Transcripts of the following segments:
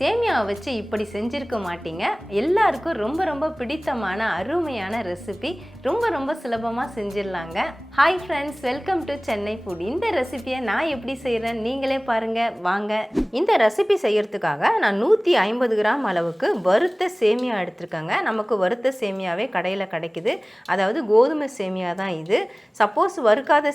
சேமியாவை வச்சு இப்படி செஞ்சுருக்க மாட்டீங்க. எல்லாருக்கும் ரொம்ப ரொம்ப பிடித்தமான அருமையான ரெசிபி ரொம்ப ரொம்ப சுலபமாக செஞ்சிடலாங்க. Hi friends welcome to Chennai food இந்த ரெசிபியை நான் எப்படி செய்கிறேன் நீங்களே பாருங்கள் வாங்க. இந்த ரெசிபி செய்யறதுக்காக நான் நூற்றி ஐம்பது கிராம் அளவுக்கு வறுத்த சேமியா எடுத்திருக்கேங்க. நமக்கு வறுத்த சேமியாவே கடையில் கிடைக்குது. அதாவது கோதுமை சேமியா தான் இது. சப்போஸ் வறுக்காத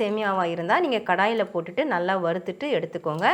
சேமியாவாக இருந்தால் நீங்கள் கடாயில் போட்டுட்டு நல்லா வறுத்துட்டு எடுத்துக்கோங்க.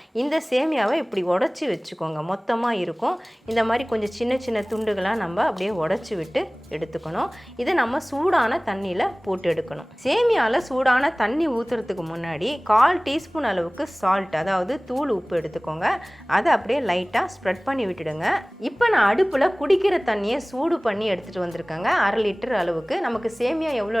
இந்த சேமியாவை இப்படி உடச்சி வச்சுக்கோங்க. மொத்தம் மொத்தமாக இருக்கும். இந்த மாதிரி கொஞ்சம் சின்ன சின்ன துண்டுகளாக நம்ம அப்படியே உடச்சி விட்டு எடுத்துக்கணும். இதை நம்ம சூடான தண்ணியில் போட்டு எடுக்கணும். சேமியாவில் சூடான தண்ணி ஊற்றுறதுக்கு முன்னாடி கால் டீஸ்பூன் அளவுக்கு சால்ட் அதாவது தூள் உப்பு எடுத்துக்கோங்க. அதை அப்படியே லைட்டாக ஸ்ப்ரெட் பண்ணி விட்டுடுங்க. இப்போ நான் அடுப்பில் குடிக்கிற தண்ணியை சூடு பண்ணி எடுத்துகிட்டு வந்திருக்கேங்க. அரை லிட்டர் அளவுக்கு. நமக்கு சேமியா எவ்வளோ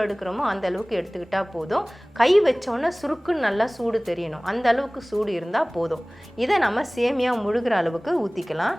எடுக்கிறோமோ அந்த அளவுக்கு எடுத்துக்கிட்டால் போதும். கை வச்சோன்னே சுருக்குன்னு நல்லா சூடு தெரியணும். அந்த அளவுக்கு சூடு இருந்தால் போதும். இதை நம்ம சேமியா முழுகிற அளவுக்கு ஊற்றிக்கலாம்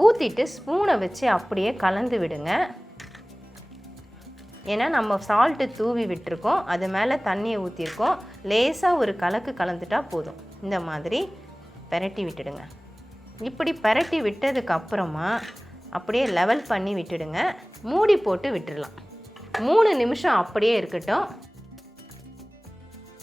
ஊற்றிட்டு ஸ்பூனை வச்சு அப்படியே கலந்து விடுங்க. ஏன்னா நம்ம சால்ட்டு தூவி விட்டுருக்கோம். அது மேலே தண்ணியை ஊற்றிருக்கோம் லேசாக ஒரு கலக்கு கலந்துட்டா போதும். இந்த மாதிரி பெரட்டி விட்டுடுங்க. இப்படி பெரட்டி விட்டதுக்கு அப்புறமா அப்படியே லெவல் பண்ணி விட்டுடுங்க. மூடி போட்டு விட்டுடலாம் மூணு நிமிஷம் அப்படியே இருக்கட்டும்.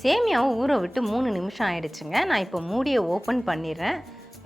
சேமியாவை ஊற விட்டு மூணு நிமிஷம் ஆயிடுச்சுங்க. நான் இப்போ மூடியை ஓப்பன் பண்ணிடுறேன்.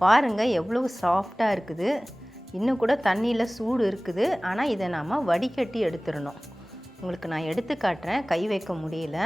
பாருங்கள் எவ்வளவு சாஃப்டாக இருக்குது. இன்னும் கூட தண்ணியில் சூடு இருக்குது. ஆனால் இதை நாம் வடிகட்டி எடுத்துடணும். உங்களுக்கு நான் எடுத்து காட்டுறேன். கை வைக்க முடியல.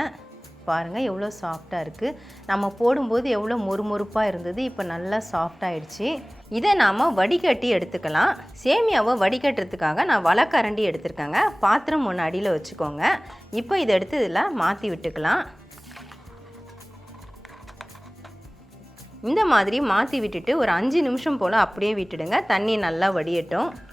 பாருங்கள் எவ்வளோ சாஃப்டாக இருக்குது நம்ம போடும்போது எவ்வளோ மொறுமொறுப்பாக இருந்தது. இப்போ நல்லா சாஃப்டாகிடுச்சு இதை நாம் வடிகட்டி எடுத்துக்கலாம். சேமியாவை வடிகட்டுறதுக்காக நான் வலக்கரண்டி எடுத்திருக்கேங்க. பாத்திரம் ஒன்று அடியில் வச்சுக்கோங்க. இப்போ இதை எடுத்து இதில் மாற்றி விட்டுக்கலாம். இந்த மாதிரி மாற்றி விட்டுட்டு ஒரு அஞ்சு நிமிஷம் போல் அப்படியே விட்டுடுங்க. தண்ணி நல்லா வடியட்டும்.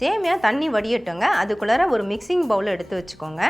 சேமியா தண்ணி வடியட்டுங்க. அதுக்குள்ளார ஒரு மிக்சிங் பவுல் எடுத்து வச்சுக்கோங்க.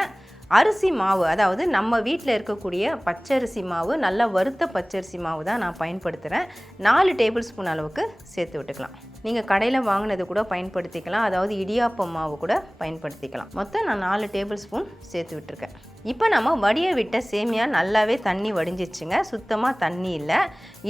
அரிசி மாவு அதாவது நம்ம வீட்டில் இருக்கக்கூடிய பச்சரிசி மாவு நல்லா வறுத்த பச்சரிசி மாவு தான் நான் பயன்படுத்துகிறேன் நாலு டேபிள் ஸ்பூன் அளவுக்கு சேர்த்து விட்டுக்கலாம். நீங்கள் கடையில் வாங்கினது கூட பயன்படுத்திக்கலாம். அதாவது இடியாப்பம் மாவு கூட பயன்படுத்திக்கலாம். மொத்தம் நான் நாலு டேபிள் ஸ்பூன் சேர்த்து விட்டுருக்கேன். இப்போ நம்ம வடிய விட்ட சேமியா நல்லாவே தண்ணி வடிஞ்சிச்சுங்க. சுத்தமாக தண்ணி இல்லை.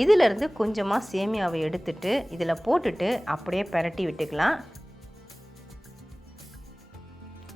இதிலேருந்து கொஞ்சமாக சேமியாவை எடுத்துட்டு இதில் போட்டுட்டு அப்படியே பரட்டி விட்டுக்கலாம்.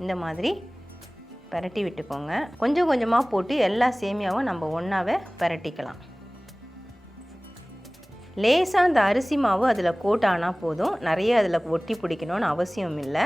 இந்த மாதிரி பரட்டி விட்டுக்கோங்க. கொஞ்சம் கொஞ்சமாக போட்டு எல்லா சேமியாவும் நம்ம ஒன்றாவே பரட்டிக்கலாம். லேசாக அந்த அரிசி மாவு அதில் கோட்டானால் போதும். நிறைய அதில் ஒட்டி பிடிக்கணும்னு அவசியம் இல்லை.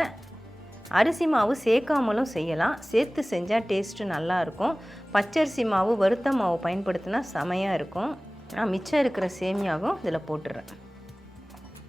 அரிசி மாவு சேர்க்காமலும் செய்யலாம். சேர்த்து செஞ்சால் டேஸ்ட்டு நல்லாயிருக்கும் பச்சரிசி மாவு வறுத்த மாவு பயன்படுத்தினா செமையாக இருக்கும். நான் மிச்சம் இருக்கிற சேமியாவும் இதில் போட்டுடுறேன்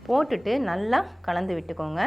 போட்டுட்டு நல்லா கலந்து விட்டுக்கோங்க.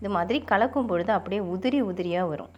இது மாதிரி கலக்கும் பொழுது அப்படியே உதிரி உதிரியாக வரும்.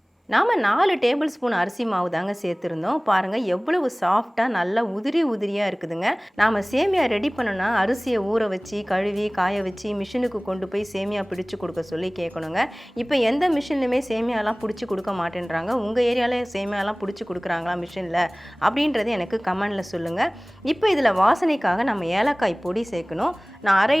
நாம் நாலு டேபிள் ஸ்பூன் அரிசி மாவு தாங்க சேர்த்துருந்தோம். பாருங்கள் எவ்வளவு சாஃப்டாக நல்லா உதிரி உதிரியாக இருக்குதுங்க. நாம் சேமியா ரெடி பண்ணோன்னா அரிசியை ஊற வச்சு கழுவி காய வச்சு மிஷினுக்கு கொண்டு போய் சேமியா பிடிச்சி கொடுக்க சொல்லி கேட்கணுங்க. இப்போ எந்த மிஷின்லையுமே சேமியாலாம் பிடிச்சி கொடுக்க மாட்டேன்றாங்க. உங்கள் ஏரியாவில் சேமியாலாம் பிடிச்சி கொடுக்குறாங்களா மிஷினில்? அப்படின்றது எனக்கு கமெண்டில் சொல்லுங்கள் இப்போ இதில் வாசனைக்காக நம்ம ஏலக்காய் பொடி சேர்க்கணும். நான் அரை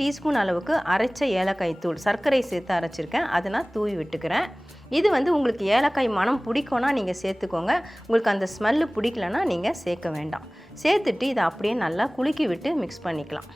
டீஸ்பூன் அளவுக்கு அரைச்ச ஏலக்காய் தூள் சர்க்கரை சேர்த்து அரைச்சிருக்கேன். அதை நான் தூவி விட்டுக்கிறேன். இது வந்து உங்களுக்கு ஏலக்காய் மனம் பிடிக்கும்னா நீங்கள் சேர்த்துக்கோங்க. உங்களுக்கு அந்த ஸ்மெல்லு பிடிக்கலனா நீங்கள் சேர்க்க வேண்டாம். சேர்த்துட்டு இதை அப்படியே நல்லா குலுக்கி விட்டு மிக்ஸ் பண்ணிக்கலாம்.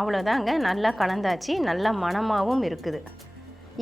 அவ்வளோதாங்க நல்லா கலந்தாச்சு. நல்லா மணமாகவும் இருக்குது.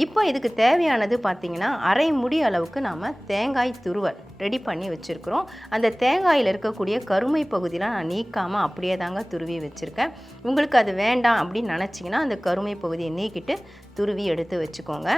இப்போ இதுக்கு தேவையானது பார்த்திங்கன்னா அரை முடி அளவுக்கு நாம் தேங்காய் துருவல் ரெடி பண்ணி வச்சுருக்குறோம். அந்த தேங்காயில் இருக்கக்கூடிய கருமை பகுதியெலாம் நான் நீக்காமல் அப்படியே தாங்க துருவி வச்சுருக்கேன். உங்களுக்கு அது வேண்டாம் அப்படின்னு நினச்சிங்கன்னா அந்த கருமை பகுதியை நீக்கிட்டு துருவி எடுத்து வச்சுக்கோங்க.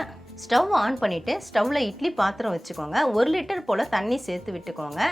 ஸ்டவ் ஆன் பண்ணிவிட்டு ஸ்டவ்வில் இட்லி பாத்திரம் வச்சுக்கோங்க. ஒரு லிட்டர் போல் தண்ணி சேர்த்து விட்டுக்கோங்க.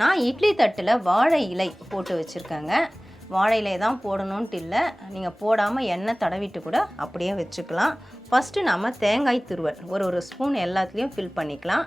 நான் இட்லி தட்டில் வாழை இலை போட்டு வச்சுருக்கேங்க. வாழை தான் போடணுன்ட்டு இல்லை. நீங்கள் போடாமல் எண்ணெய் தடவிட்டு கூட அப்படியே வச்சுக்கலாம். ஃபஸ்ட்டு நம்ம தேங்காய் துருவல் ஒரு ஒரு ஸ்பூன் எல்லாத்துலேயும் ஃபில் பண்ணிக்கலாம்.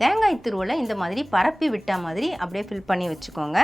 தேங்காய் துருவலை இந்த மாதிரி பரப்பி விட்ட மாதிரி அப்படியே ஃபில் பண்ணி வச்சுக்கோங்க.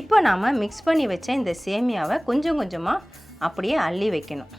இப்போ நாம் மிக்ஸ் பண்ணி வச்ச இந்த சேமியாவை கொஞ்சம் கொஞ்சமாக அப்படியே அள்ளி வைக்கணும்.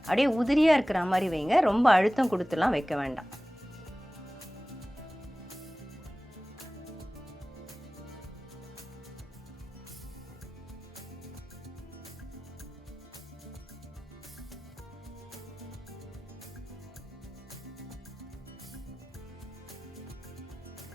அப்படியே உதிரியாக இருக்கிற மாதிரி வைங்க. ரொம்ப அழுத்தம் கொடுத்துலாம் வைக்க வேண்டாம்.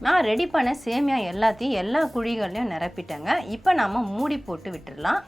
நான் ரெடி பண்ண சேமியா எல்லாத்தையும் எல்லா குழிகள்லையும் நிரப்பிட்டேங்க. இப்போ நம்ம மூடி போட்டு விட்டுடலாம்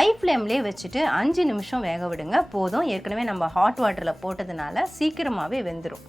ஐ ஃப்ளேம்லேயே வச்சுட்டு அஞ்சு நிமிஷம் வேக விடுங்க. போதும். ஏற்கனவே நம்ம ஹாட் வாட்டரில் போட்டதுனால சீக்கிரமாகவே வெந்துடும்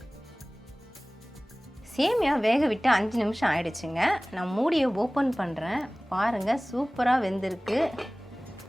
சேமியா வேக விட்டு அஞ்சு நிமிஷம் ஆயிடுச்சுங்க. நான் மூடியை ஓப்பன் பண்ணுறேன் பாருங்கள் சூப்பராக வெந்திருக்கு.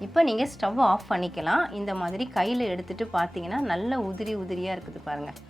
இப்போ நீங்கள் ஸ்டவ் ஆஃப் பண்ணிக்கலாம். இந்த மாதிரி கையில் எடுத்துகிட்டு பார்த்தீங்கன்னா நல்ல உதிரி உதிரியாக இருக்குது பாருங்கள்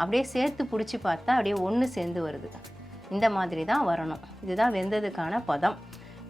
அப்படியே சேர்த்து பிடிச்சி பார்த்தா அப்படியே ஒன்று சேர்ந்து வருது. இந்த மாதிரி தான் வரணும். இதுதான் வெந்ததுக்கான பதம்.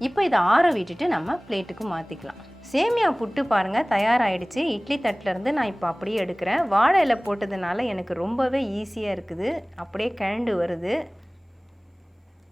இப்போ இதை ஆற விட்டுட்டு நம்ம பிளேட்டுக்கு மாற்றிக்கலாம் சேமியா புட்டு பாருங்கள் தயாராகிடுச்சு இட்லி தட்டிலேருந்து நான் இப்போ அப்படியே எடுக்கிறேன். வாழை இலை போட்டதுனால எனக்கு ரொம்பவே ஈஸியாக இருக்குது. அப்படியே கிழண்டு வருது.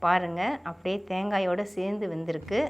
பாருங்கள் அப்படியே தேங்காயோடு சேர்ந்து வந்திருக்கு.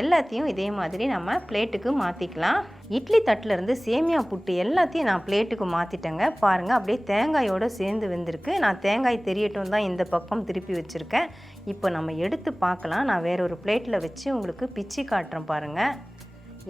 எல்லாத்தையும் இதே மாதிரி நம்ம பிளேட்டுக்கு மாற்றிக்கலாம் இட்லி தட்டிலேருந்து சேமியா புட்டு எல்லாத்தையும் நான் பிளேட்டுக்கு மாற்றிட்டேங்க பாருங்கள் அப்படியே தேங்காயோடு சேர்ந்து வந்திருக்கு. நான் தேங்காய் தெரியட்டும் தான் இந்த பக்கம் திருப்பி வச்சுருக்கேன். இப்போ நம்ம எடுத்து பார்க்கலாம். நான் வேற ஒரு பிளேட்டில் வச்சு உங்களுக்கு பிச்சு காட்டுறேன் பாருங்கள்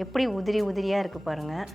எப்படி உதிரி உதிரியாக இருக்குது பாருங்கள்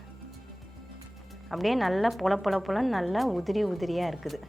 அப்படியே நல்லா பொல பொல பொலன்னு நல்லா உதிரி உதிரியாக இருக்குது.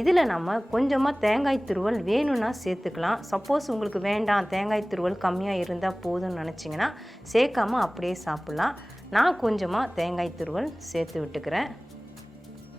இதில் நம்ம கொஞ்சமாக தேங்காய் துருவல் வேணும்னா சேர்த்துக்கலாம். சப்போஸ் உங்களுக்கு வேண்டாம் தேங்காய் துருவல் கம்மியாக இருந்தால் போதும்னு நினச்சிங்கன்னா சேர்க்காம அப்படியே சாப்பிட்லாம். நான் கொஞ்சமாக தேங்காய் துருவல் சேர்த்து விட்டுக்கிறேன்.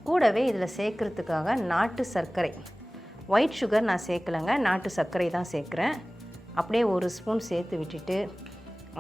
கூடவே இதில் சேர்க்குறதுக்காக நாட்டு சர்க்கரை. ஒயிட் சுகர் நான் சேர்க்கலைங்க நாட்டு சர்க்கரை தான் சேர்க்குறேன். அப்படியே ஒரு ஸ்பூன் சேர்த்து விட்டுட்டு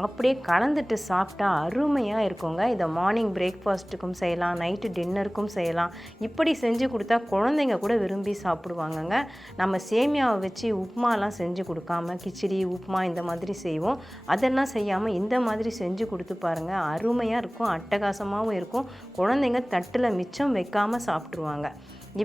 அப்படியே கலந்துட்டு சாப்பிட்டா அருமையாக இருக்குங்க. இதை மார்னிங் பிரேக்ஃபாஸ்ட்டுக்கும் செய்யலாம் நைட்டு டின்னருக்கும் செய்யலாம். இப்படி செஞ்சு கொடுத்தா குழந்தைங்க கூட விரும்பி சாப்பிடுவாங்கங்க. நம்ம சேமியாவை வச்சு உப்புமாலாம் செஞ்சு கொடுக்காம கிச்சடி உப்புமா இந்த மாதிரி செய்வோம். அதெல்லாம் செய்யாமல் இந்த மாதிரி செஞ்சு கொடுத்து பாருங்கள் அருமையாக இருக்கும் அட்டகாசமாகவும் இருக்கும். குழந்தைங்க தட்டில் மிச்சம் வைக்காமல் சாப்பிட்ருவாங்க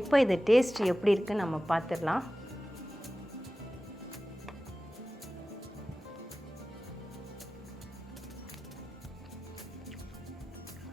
இப்போ இது டேஸ்ட் எப்படி இருக்குன்னு நம்ம பார்த்துடலாம்.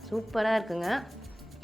சூப்பராக இருக்குங்க.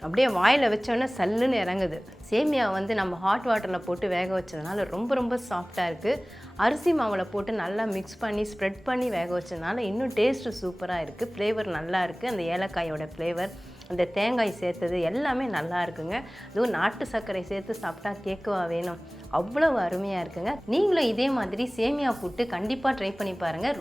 அப்படியே வாயில் வச்சோன்னே சல்லுன்னு இறங்குது. சேமியா வந்து நம்ம ஹாட் வாட்டரில் போட்டு வேக வச்சதுனால ரொம்ப ரொம்ப சாஃப்டாக இருக்குது அரிசி மாவில் போட்டு நல்லா மிக்ஸ் பண்ணி ஸ்ப்ரெட் பண்ணி வேக வச்சதுனால இன்னும் டேஸ்ட்டு சூப்பராக இருக்குது ஃப்ளேவர் நல்லா இருக்குது அந்த ஏலக்காயோட ஃப்ளேவர் அந்த தேங்காய் சேர்த்தது எல்லாமே நல்லா இருக்குங்க. அதுவும் நாட்டு சர்க்கரை சேர்த்து சாப்பிட்டா கேட்கவா வேணும். அவ்வளவு அருமையாக இருக்குங்க. நீங்களும் இதே மாதிரி சேமியா புட்டு கண்டிப்பாக ட்ரை பண்ணி பாருங்கள்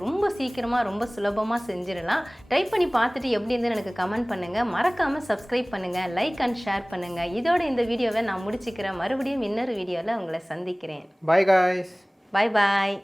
ரொம்ப சீக்கிரமாக ரொம்ப சுலபமாக செஞ்சிடலாம். ட்ரை பண்ணி பார்த்துட்டு எப்படி இருந்துன்னு எனக்கு கமெண்ட் பண்ணுங்கள் மறக்காமல் சப்ஸ்கிரைப் பண்ணுங்கள் லைக் அண்ட் ஷேர் பண்ணுங்கள் இதோட இந்த வீடியோவை நான் முடிச்சுக்கிறேன். மறுபடியும் இன்னொரு வீடியோவில் உங்களை சந்திக்கிறேன். Bye guys. பாய் பாய்